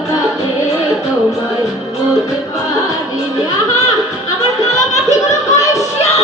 বসন্ত তোমায় বলতে পারিনি আমার কালা পাখিগুলো কয়সা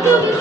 Thank you.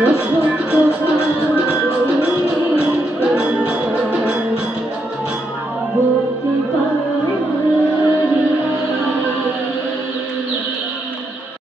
我需要你。